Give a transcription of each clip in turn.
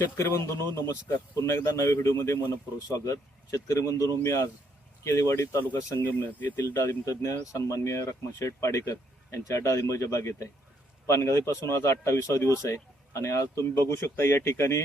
शेतकरी बंधूंनो नमस्कार. पुन्हा एकदा नव्या व्हिडिओमध्ये मनपूर्वक स्वागत. शेतकरी बंधूंनो मी आज केळीवाडी तालुका संगमनेर येथील डाळिंब तज्ज्ञ सन्मान्य रखमाशेठ पाडेकर यांच्या डाळिंबाच्या बागेत आहे. पानगळीपासून आज अठ्ठावीसावा दिवस आहे आणि आज तुम्ही बघू शकता या ठिकाणी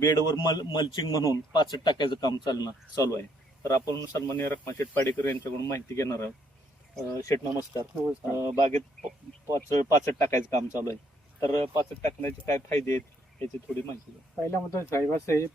बेडवर मल मल्चिंग म्हणून पाचट टाकायचं काम चालणं चालू आहे. तर आपण सन्मान्य रखमाशेठ पाडेकर यांच्याकडून माहिती घेणार आहोत. शेठ नमस्कार. बागेत पाच पाचट टाकायचं काम चालू आहे. तर पाचट टाकण्याचे काय फायदे आहेत? याची थोडी माहिती द्या पहिला मुद्दा साहेबाचं आहे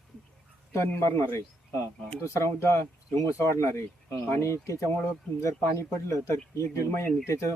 तण मारणार आहे हा हा दुसरा मुद्दा ह्युमस वाढणार आहे हा. आणि त्याच्यामुळं जर पाणी पडलं तर एक दीड. महिन्यानी त्याचं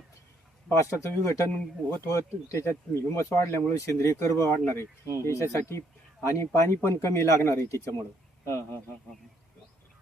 पावसाचं विघटन होत होत त्याच्यात ह्युमस वाढल्यामुळे सेंद्रिय कर्ब वाढणार आहे हम्म, हम्म, त्याच्यासाठी आणि पाणी पण कमी लागणार आहे त्याच्यामुळं हा, हा, हा, हा, हा.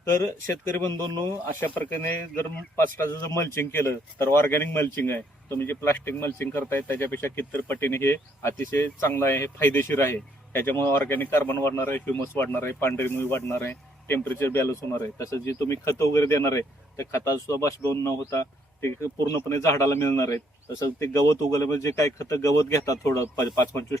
तर शेतकरी बंधूंनो अशा प्रकारे जर पाचटाचं जर मल्चिंग केलं तर ऑर्गॅनिक मल्चिंग आहे तुम्ही जे प्लास्टिक मल्चिंग करताय त्याच्यापेक्षा कितीतर पटीने हे अतिशय चांगलं आहे हे फायदेशीर आहे. त्याच्यामुळे ऑर्गॅनिक कार्बन वाढणार आहे ह्युमस वाढणार आहे पांढरी मुळी वाढणार आहे टेम्परेचर बॅलन्स होणार आहे. तसंच जे तुम्ही खतं वगैरे देणार आहे त्या खताचं सुद्धा बाष्पीभवन न होता ते पूर्णपणे झाडाला मिळणार आहेत. तसंच ते गवत उगवल्यामुळे जे काही खतं गवत घेतात थोडं पाच पाच पंचवीस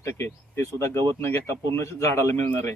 टक्के ते सुद्धा गवत न घेता पूर्ण झाडाला मिळणार आहे.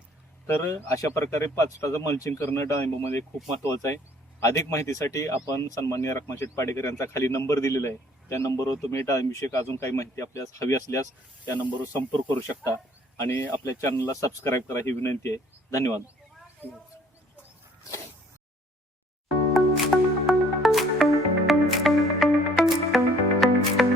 तर अशा प्रकारे पाचटाचं मल्चिंग करणं डाळिंबामध्ये खूप महत्वाचं आहे. अधिक माहितीसाठी आपण सन्मान्य रखमाशेठ पाडेकर यांचा खाली नंबर दिलेला आहे. त्या नंबरवर तुम्ही डाळिंबविषयक अजून काही माहिती आपल्यास हवी असल्यास त्या नंबरवर संपर्क करू शकता आणि आपल्या चॅनलला सबस्क्राईब करा ही विनंती आहे धन्यवाद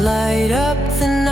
light up the night.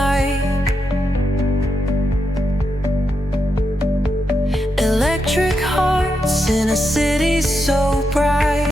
in a city so